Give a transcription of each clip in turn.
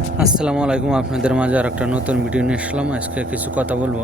আসসালামু আলাইকুম, আপনাদের মাঝে আর একটা নতুন ভিডিও নিয়ে আসলাম আজকে কিছু কথা বলব।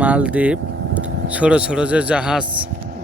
মালদ্বীপ, ছোট ছোট যে জাহাজ,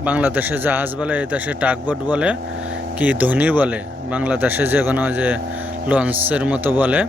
বাংলাদেশে জাহাজ বলে, এই দেশে টাকবোট বলে, কি ধনী বলে, বাংলাদেশে যে কোনো যে লঞ্চের মতো বলে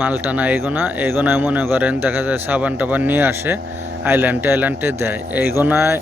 মালটানা এগোনা, এগোনায় মনে করেন দেখা যায় সাবান টাবান নিয়ে আসে, আইল্যান্ডে আইল্যান্ডে দেয়। এইগোনায়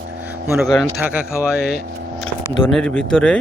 মনে করেন থাকা খাওয়া এই ধনির ভিতরেই,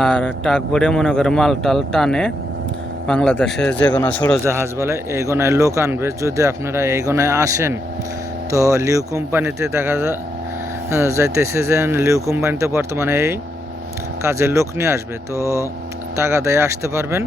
আর টাকবোটে মনে করে মাল টাল টানে বাংলাদেশে যে ছোটো জাহাজ বলে, এই গোনায় লোক আনবে। যদি আপনারা এই গোনায় আসেন, তো লিউ কোম্পানিতে দেখা যাইতেছে যে লিউ কোম্পানিতে বর্তমানে এই কাজের লোক নিয়ে আসবে। তো টাকা দেয় আসতে পারবেন।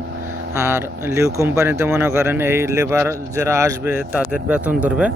আর লিউ কোম্পানিতে মনে করেন এই লেবার যারা আসবে, তাদের বেতন ধরবে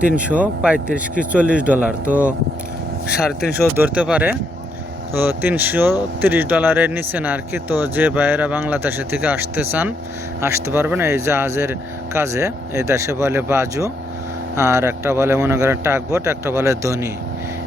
তিনশো পঁয়ত্রিশ কি চল্লিশ ডলার। তো সাড়ে তিনশো ধরতে পারে। তো তিনশো তিরিশ ডলারের নিচে না আর কি। তো যে ভাইয়েরা বাংলাদেশে থেকে আসতে চান, আসতে পারবেন এই জাহাজের কাজে। এই দেশে বলে বাজু, আর একটা বলে মনে করেন টাকবোট, একটা বলে ধনী।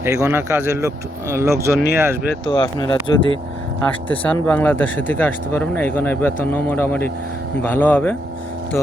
এইগুলো কাজের লোক, লোকজন নিয়ে আসবে। তো আপনারা যদি আসতে চান, বাংলাদেশে থেকে আসতে পারবেন। এইগুলো বেতনও মোটামুটি ভালো হবে। তো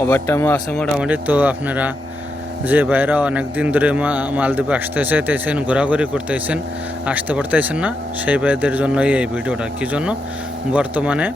ওভার টাইমও আছে মোটামুটি। তো আপনারা যে ভাইরা অনেক দিন ধরে মালদ্বীপে আসতে চাইতেছেন, ঘোরাঘুরি করতেছেন, আসতে পারতেছেন না, সেই ভাইদের জন্যই এই ভিডিওটা। কি জন্য? বর্তমানে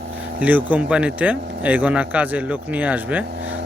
লিউ কোম্পানিতে এইগোনা কাজের লোক নিয়ে আসবে।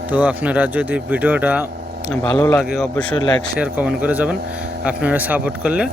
তো আপনারা যদি ভিডিওটা ভালো লাগে, অবশ্যই লাইক, শেয়ার, কমেন্ট করে যাবেন। আপনারা সাপোর্ট করলে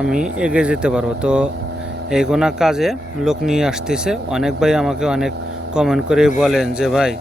আমি এগিয়ে যেতে পারব। তো এইগোনা কাজে লোক নিয়ে আসতেছে। অনেক ভাই আমাকে অনেক কমেন্ট করে বলেন যে, ভাই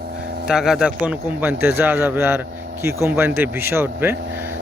টাকাটা কোন কোম্পানিতে যাওয়া যাবে আর কি কোম্পানিতে ভিসা উঠবে,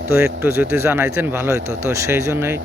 তো একটু যদি জানাইতেন ভালো হতো তো সেই জন্যই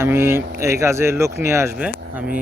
আমি এই কাজে লোক নিয়ে আসবে। আমি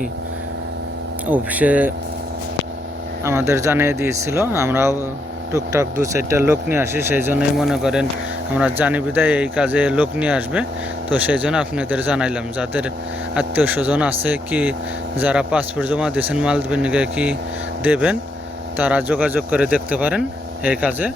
অফিসে আমাদের জানিয়ে দিয়েছিল, আমরাও টুকটাক দু চারটা লোক নিয়ে আসি, সেই জন্যই মনে করেন আমরা জানি বিদায় এই কাজে লোক নিয়ে আসবে। তো সেই জন্য আপনাদের জানাইলাম, যাদের আত্মীয় স্বজন আছে কি, যারা পাসপোর্ট জমা দিয়েছেন মালদ্বীপে কি দেবেন তারা যোগাযোগ করে দেখতে পারেন এই কাজে,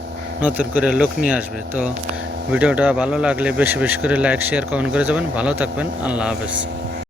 নতুন করে লোক নিয়ে আসবে। তো ভিডিওটা ভালো লাগলে বেশি বেশি করে লাইক শেয়ার কমেন্ট করে যাবেন। ভালো থাকবেন। আল্লাহ হাফেজ।